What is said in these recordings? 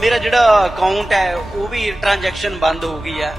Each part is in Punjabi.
ਮੇਰਾ ਜਿਹੜਾ ਅਕਾਊਂਟ ਹੈ, ਉਹ ਵੀ ਟ੍ਰਾਂਜੈਕਸ਼ਨ ਬੰਦ ਹੋ ਗਈ ਹੈ।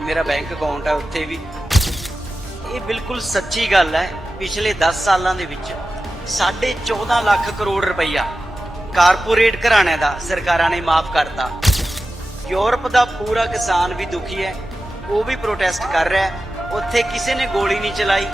ਮੇਰਾ ਬੈਂਕ ਅਕਾਊਂਟ ਹੈ ਉੱਥੇ ਵੀ। ਇਹ ਬਿਲਕੁਲ ਸੱਚੀ ਗੱਲ ਹੈ, ਪਿਛਲੇ 10 ਸਾਲਾਂ ਦੇ ਵਿੱਚ 14.5 ਲੱਖ ਕਰੋੜ ਰੁਪਈਆ ਕਾਰਪੋਰੇਟ ਘਰਾਣਿਆਂ ਦਾ ਸਰਕਾਰਾਂ ਨੇ ਮਾਫ ਕਰਤਾ। ਯੂਰਪ ਦਾ ਪੂਰਾ ਕਿਸਾਨ ਵੀ ਦੁਖੀ ਹੈ, ਉਹ ਵੀ ਪ੍ਰੋਟੈਸਟ ਕਰ ਰਿਹਾ ਹੈ। ਉੱਥੇ ਕਿਸੇ ਨੇ ਗੋਲੀ ਨਹੀਂ ਚਲਾਈ,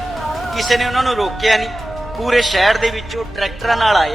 ਕਿਸੇ ਨੇ ਉਹਨਾਂ ਨੂੰ ਰੋਕਿਆ ਨਹੀਂ। ਪੂਰੇ ਸ਼ਹਿਰ ਦੇ ਵਿੱਚੋਂ ਟਰੈਕਟਰਾਂ ਨਾਲ ਆਏ।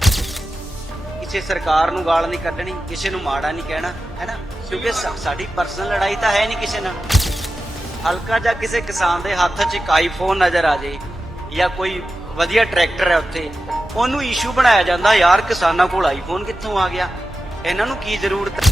ਕਿਸੇ ਸਰਕਾਰ ਨੂੰ ਗਾਲ ਨਹੀਂ ਕੱਢਣੀ, ਕਿਸੇ ਨੂੰ ਮਾੜਾ ਨਹੀਂ ਕਹਿਣਾ, ਹੈਨਾ? ਕਿਉਂਕਿ ਸਾਡੀ ਪਰਸਨਲ ਲੜਾਈ ਤਾਂ ਹੈ ਨਹੀਂ ਕਿਸੇ ਨਾਲ। ਹਲਕਾ ਜਾਂ ਕਿਸੇ ਕਿਸਾਨ ਦੇ ਹੱਥ 'ਚ ਇੱਕ ਆਈਫੋਨ ਨਜ਼ਰ ਆ ਜੇ, ਜਾਂ ਕੋਈ ਵਧੀਆ ਟਰੈਕਟਰ ਹੈ ਉੱਥੇ, ਉਹਨੂੰ ਇਸ਼ੂ ਬਣਾਇਆ ਜਾਂਦਾ, ਯਾਰ, ਕਿਸਾਨਾਂ ਕੋਲ ਆਈਫੋਨ ਕਿੱਥੋਂ ਆ ਗਿਆ? ਇਹਨਾਂ ਨੂੰ ਕੀ ਜ਼ਰੂਰਤ ਹੈ?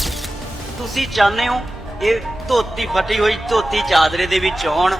ਤੁਸੀਂ ਚਾਹੁੰਦੇ ਹੋ ਇਹ ਧੋਤੀ ਫਟੀ ਹੋਈ ਧੋਤੀ ਚਾਦਰੇ ਦੇ ਵਿੱਚ ਆਉਣ,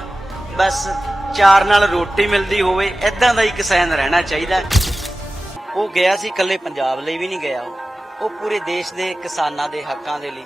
ਬਸ ਚਾਰ ਨਾਲ ਰੋਟੀ ਮਿਲਦੀ ਹੋਵੇ ਐਦਾਂ ਦਾ ਹੀ ਕਿਸਾਨ ਰਹਿਣਾ ਚਾਹੀਦਾ। ਉਹ ਗਿਆ ਸੀ ਇਕੱਲੇ ਪੰਜਾਬ ਲਈ ਵੀ ਨਹੀਂ ਗਿਆ। ਉਹ ਪੂਰੇ ਦੇਸ਼ ਦੇ ਕਿਸਾਨਾਂ ਦੇ ਹੱਕਾਂ ਦੇ ਲਈ,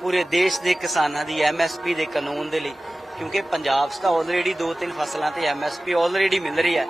ਪੂਰੇ ਦੇਸ਼ ਦੇ ਕਿਸਾਨਾਂ ਦੀ ਐਮਐਸਪੀ ਦੇ ਕਾਨੂੰਨ ਦੇ ਲਈ, ਕਿਉਂਕਿ ਪੰਜਾਬ 'ਚ ਤਾਂ ਆਲਰੇਡੀ ਦੋ ਤਿੰਨ ਫਸਲਾਂ ਤੇ ਐਮਐਸਪੀ ਆਲਰੇਡੀ ਮਿਲ ਰਹੀ ਹੈ।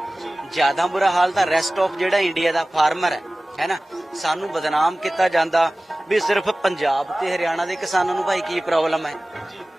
ਜ਼ਿਆਦਾ ਬੁਰਾ ਹਾਲ ਤਾਂ ਰੈਸਟ ਆਫ ਜਿਹੜਾ ਇੰਡੀਆ ਦਾ ਫਾਰਮਰ ਹੈ ਹੈਨਾ ਸਾਨੂੰ ਬਦਨਾਮ ਕੀਤਾ ਜਾਂਦਾ ਵੀ ਸਿਰਫ ਪੰਜਾਬ ਤੇ ਹਰਿਆਣਾ ਦੇ ਕਿਸਾਨਾਂ ਨੂੰ ਭਾਈ ਕੀ ਪ੍ਰੋਬਲਮ ਹੈ?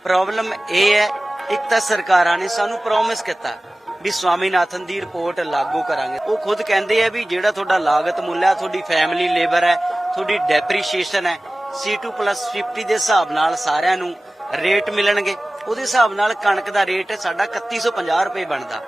ਪ੍ਰੋਬਲਮ ਇਹ ਹੈ, ਇੱਕ ਤਾਂ ਸਰਕਾਰਾਂ ਨੇ ਸਾਨੂੰ ਪ੍ਰੋਮਿਸ ਕੀਤਾ। ਵੀ ਸਵਾਮੀਨਾਥਨ ਦੀ ਰਿਪੋਰਟ ਲਾਗੂ ਕਰਾਂਗੇ। ਉਹ ਖੁਦ ਕਹਿੰਦੇ ਆ ਵੀ ਜਿਹੜਾ ਤੁਹਾਡਾ ਲਾਗਤ ਮੁੱਲ ਹੈ ਤੁਹਾਡੀ ਫੈਮਿਲੀ ਲੇਬਰ ਹੈ, ਤੁਹਾਡੀ ਡੈਪਰੀਸ਼ੀਏਸ਼ਨ ਹੈ C2+50 ਦੇ ਹਿਸਾਬ ਨਾਲ ਸਾਰਿਆਂ ਨੂੰ ਰੇਟ ਮਿਲਣਗੇ। ਉਹਦੇ ਹਿਸਾਬ ਨਾਲ ਕਣਕ ਦਾ ਰੇਟ ਸਾਡਾ 3150 ਰੁਪਏ ਬਣਦਾ।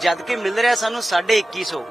ਜਦ ਕਿ ਮਿਲ ਰਿਹਾ ਸਾਨੂੰ 2150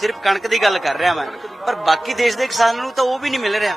ਸਿਰਫ ਕਣਕ ਦੀ ਗੱਲ ਕਰ ਰਿਹਾ ਮੈਂ। ਪਰ ਬਾਕੀ ਦੇਸ਼ ਦੇ ਕਿਸਾਨਾਂ ਨੂੰ ਤਾਂ ਉਹ ਵੀ ਨਹੀਂ ਮਿਲ ਰਿਹਾ।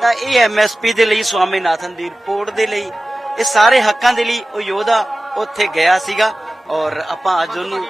ਤਾਂ ਇਹ ਐਮਐਸਪੀ ਦੇ ਲਈ, ਸਵਾਮੀਨਾਥਨ ਦੀ ਰਿਪੋਰਟ ਦੇ ਲਈ, ਇਹ ਸਾਰੇ ਹੱਕਾਂ ਦੇ ਲਈ ਉਹ ਯੋਧਾ ਉੱਥੇ ਗਿਆ ਸੀਗਾ। ਔਰ ਆਪਾਂ ਅੱਜ ਉਹਨੂੰ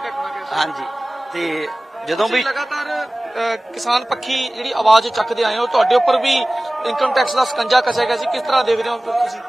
ਹਾਂਜੀ। ਤੇ ਜਦੋਂ ਵੀ ਲਗਾਤਾਰ ਕਿਸਾਨ ਪੱਖੀ ਜਿਹੜੀ ਆਵਾਜ਼ ਚੱਕਦੇ ਆਏ ਹੋ ਤੁਹਾਡੇ ਉੱਪਰ ਵੀ ਇਨਕਮ ਟੈਕਸ ਦਾ ਸਕੰਜਾ ਕੱਸਿਆ ਗਿਆ ਸੀ। ਕਿਸ ਤਰ੍ਹਾਂ ਦੇਖਦੇ ਹੋ ਤੁਸੀਂ?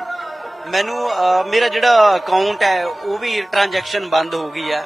ਮੈਨੂੰ ਮੇਰਾ ਜਿਹੜਾ ਅਕਾਊਂਟ ਹੈ ਉਹ ਵੀ ਟ੍ਰਾਂਜੈਕਸ਼ਨ ਬੰਦ ਹੋ ਗਈ ਹੈ।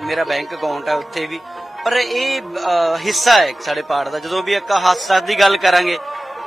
ਮੇਰਾ ਬੈਂਕ ਅਕਾਊਂਟ ਹੈ ਉੱਥੇ ਵੀ। ਪਰ ਇਹ ਹਿੱਸਾ ਹੈ ਸਾਡੇ ਪਾਰਟ ਦਾ। ਜਦੋਂ ਵੀ ਇੱਕ ਹਾਦਸਾ ਦੀ ਗੱਲ ਕਰਾਂਗੇ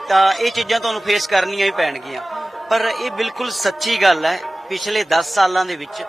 ਤਾਂ ਇਹ ਚੀਜ਼ਾਂ ਤੁਹਾਨੂੰ ਫੇਸ ਕਰਨੀਆਂ ਹੀ ਪੈਣਗੀਆਂ। ਪਰ ਇਹ ਬਿਲਕੁਲ ਸੱਚੀ ਗੱਲ ਹੈ ਪਿਛਲੇ 10 ਸਾਲਾਂ ਦੇ ਵਿੱਚ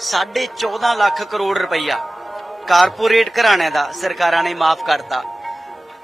14.5 ਲੱਖ ਕਰੋੜ ਰੁਪਈਆ ਕਾਰਪੋਰੇਟ ਘਰਾਣਿਆਂ ਦਾ ਸਰਕਾਰਾਂ ਨੇ ਮਾਫ ਕਰਤਾ।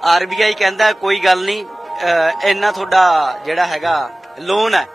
ਆਰਬੀਆਈ ਕਹਿੰਦਾ ਹੈ, ਕੋਈ ਗੱਲ ਨਹੀਂ ਇੰਨਾ ਤੁਹਾਡਾ ਜਿਹੜਾ ਹੈਗਾ ਲੋਨ ਹੈ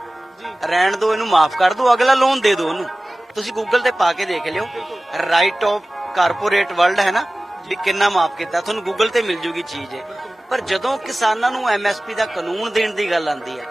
ਰਹਿਣ ਦਿਓ ਇਹਨੂੰ ਮਾਫ ਕਰ ਦਿਓ ਅਗਲਾ ਲੋਨ ਦੇ ਦਿਓ ਉਹਨੂੰ। ਤੁਸੀਂ ਗੂਗਲ ਤੇ ਪਾ ਕੇ ਦੇਖ ਲਿਓ। ਰਾਈਟ ਆਫ ਕਾਰਪੋਰੇਟ ਵਰਲਡ ਹੈ ਨਾ ਵੀ ਕਿੰਨਾ ਮਾਫ ਕੀਤਾ। ਤੁਹਾਨੂੰ ਗੂਗਲ ਤੇ ਮਿਲ ਜੂਗੀ ਚੀਜ਼ ਇਹ। ਪਰ ਜਦੋਂ ਕਿਸਾਨਾਂ ਨੂੰ ਐਮਐਸਪੀ ਦਾ ਕਾਨੂੰਨ ਦੇਣ ਦੀ ਗੱਲ ਆਉਂਦੀ ਹੈ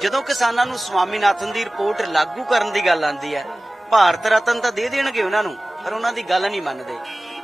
ਜਦੋਂ ਕਿਸਾਨਾਂ ਨੂੰ ਸਵਾਮੀਨਾਥਨ ਦੀ ਰਿਪੋਰਟ ਲਾਗੂ ਕਰਨ ਦੀ ਗੱਲ ਆਉਂਦੀ ਹੈ ਭਾਰਤ ਰਤਨ ਤਾਂ ਦੇ ਦੇਣਗੇ ਉਹਨਾਂ ਨੂੰ, ਪਰ ਉਹਨਾਂ ਦੀ ਗੱਲ ਨਹੀਂ ਮੰਨਦੇ।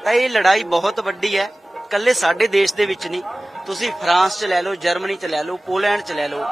ਤਾਂ ਇਹ ਲੜਾਈ ਬਹੁਤ ਵੱਡੀ ਹੈ ਕੱਲੇ ਸਾਡੇ ਦੇਸ਼ ਦੇ ਵਿੱਚ ਨਹੀਂ। ਤੁਸੀਂ ਫਰਾਂਸ 'ਚ ਲੈ ਲਓ, ਜਰਮਨੀ 'ਚ ਲੈ ਲਓ, ਪੋਲੈਂਡ 'ਚ ਲੈ ਲਓ।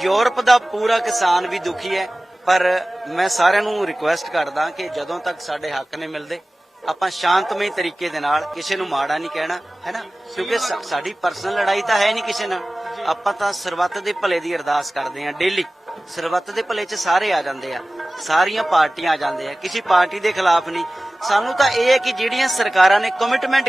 ਯੂਰਪ ਦਾ ਪੂਰਾ ਕਿਸਾਨ ਵੀ ਦੁਖੀ ਹੈ, ਪਰ ਮੈਂ ਸਾਰਿਆਂ ਨੂੰ ਰਿਕੁਐਸਟ ਕਰਦਾ ਕਿ ਜਦੋਂ ਤੱਕ ਸਾਡੇ ਹੱਕ ਨਹੀਂ ਮਿਲਦੇ, ਆਪਾਂ ਸ਼ਾਂਤਮਈ ਤਰੀਕੇ ਦੇ ਨਾਲ ਕਿਸੇ ਨੂੰ ਮਾੜਾ ਨਹੀਂ ਕਹਿਣਾ ਹੈਨਾ ਕਿਉਂਕਿ ਸਾਡੀ ਪਰਸਨਲ ਲੜਾਈ ਤਾਂ ਹੈ ਨਹੀਂ ਕਿਸੇ ਨਾਲ। ਆਪਾਂ ਤਾਂ ਸਰਬੱਤ ਦੇ ਭਲੇ ਦੀ ਅਰਦਾਸ ਕਰਦੇ ਹਾਂ ਡੇਲੀ ਸਰਬੱਤ ਦੇ ਭਲੇ 'ਚ ਸਾਰੇ ਆ ਜਾਂਦੇ ਆ। ਸਾਰੀਆਂ ਪਾਰਟੀਆਂ ਆ ਜਾਂਦੇ ਆ ਕਿਸੇ ਪਾਰਟੀ ਦੇ ਖਿਲਾਫ ਨਹੀਂ। ਸਾਨੂੰ ਤਾਂ ਇਹ ਹੈ ਕਿ ਜਿਹੜੀਆਂ ਸਰਕਾਰਾਂ ਨੇ ਕਮਿਟਮੈਂਟ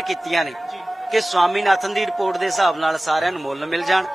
ਕੀਤੀਆਂ ਨੇ ਕਿ ਸਵਾਮੀਨਾਥਨ ਦੀ ਰਿਪੋਰਟ ਦੇ ਹਿਸਾਬ ਨਾਲ ਸਾਰਿਆਂ ਨੂੰ ਮੁੱਲ ਮਿਲ ਜਾਣ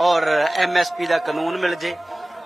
ਔਰ ਐਮਐਸਪੀ ਦਾ ਕਾਨੂੰਨ ਮਿਲ ਜੇ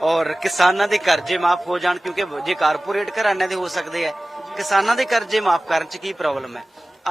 ਔਰ ਕਿਸਾਨਾਂ ਦੇ ਕਰਜ਼ੇ ਮਾਫ ਹੋ ਜਾਣ ਕਿਉਂਕਿ ਜੇ ਕਾਰਪੋਰੇਟ ਘਰਾਣਿਆਂ ਦੇ ਹੋ ਸਕਦੇ ਆ ਕਿਸਾਨਾਂ ਦੇ ਕਰਜ਼ੇ ਮਾਫ ਕਰਨ 'ਚ ਕੀ ਪ੍ਰੋਬਲਮ ਹੈ?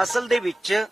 ਅਸਲ ਦੇ ਵਿੱਚ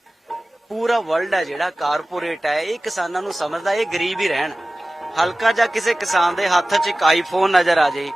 ਪੂਰਾ ਵਰਲਡ ਹੈ ਜਿਹੜਾ ਕਾਰਪੋਰੇਟ ਹੈ ਇਹ ਕਿਸਾਨਾਂ ਨੂੰ ਸਮਝਦਾ ਇਹ ਗਰੀਬ ਹੀ ਰਹਿਣ। ਹਲਕਾ ਜਾਂ ਕਿਸੇ ਕਿਸਾਨ ਦੇ ਹੱਥ 'ਚ ਇੱਕ ਆਈਫੋਨ ਨਜ਼ਰ ਆ ਜੇ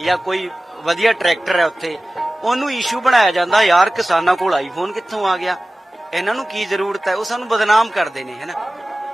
ਜਾਂ ਕੋਈ ਵਧੀਆ ਟਰੈਕਟਰ ਹੈ ਉੱਥੇ, ਉਹਨੂੰ ਇਸ਼ੂ ਬਣਾਇਆ ਜਾਂਦਾ, ਯਾਰ ਕਿਸਾਨਾਂ ਕੋਲ ਆਈਫੋਨ ਕਿੱਥੋਂ ਆ ਗਿਆ? ਇਹਨਾਂ ਨੂੰ ਕੀ ਜ਼ਰੂਰਤ ਹੈ? ਉਹ ਸਾਨੂੰ ਬਦਨਾਮ ਕਰਦੇ ਨੇ ਹੈਨਾ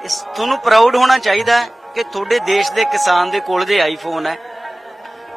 ਇਸ, ਤੁਹਾਨੂੰ ਪ੍ਰਾਊਡ ਹੋਣਾ ਚਾਹੀਦਾ ਹੈ ਕਿ ਤੁਹਾਡੇ ਦੇਸ਼ ਦੇ ਕਿਸਾਨ ਦੇ ਕੋਲ ਜੇ ਆਈਫੋਨ ਹੈ,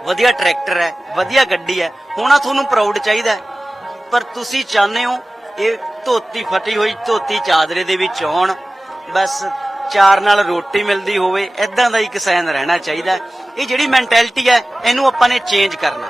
ਵਧੀਆ ਟਰੈਕਟਰ ਹੈ, ਵਧੀਆ ਗੱਡੀ ਹੈ, ਹੋਣਾ ਤੁਹਾਨੂੰ ਪ੍ਰਾਊਡ ਚਾਹੀਦਾ ਪਰ ਤੁਸੀਂ ਚਾਹੁੰਦੇ ਹੋ ਇਹ ਧੋਤੀ ਫਟੀ ਹੋਈ ਧੋਤੀ ਚਾਦਰੇ ਦੇ ਵਿੱਚ ਆਉਣ, ਬਸ ਚਾਰ ਨਾਲ ਰੋਟੀ ਮਿਲਦੀ ਹੋਵੇ ਐਦਾਂ ਦਾ ਹੀ ਕਿਸਾਨ ਰਹਿਣਾ ਚਾਹੀਦਾ। ਇਹ ਜਿਹੜੀ ਮੈਂਟੈਲਿਟੀ ਹੈ, ਇਹਨੂੰ ਆਪਾਂ ਨੇ ਚੇਂਜ ਕਰਨਾ।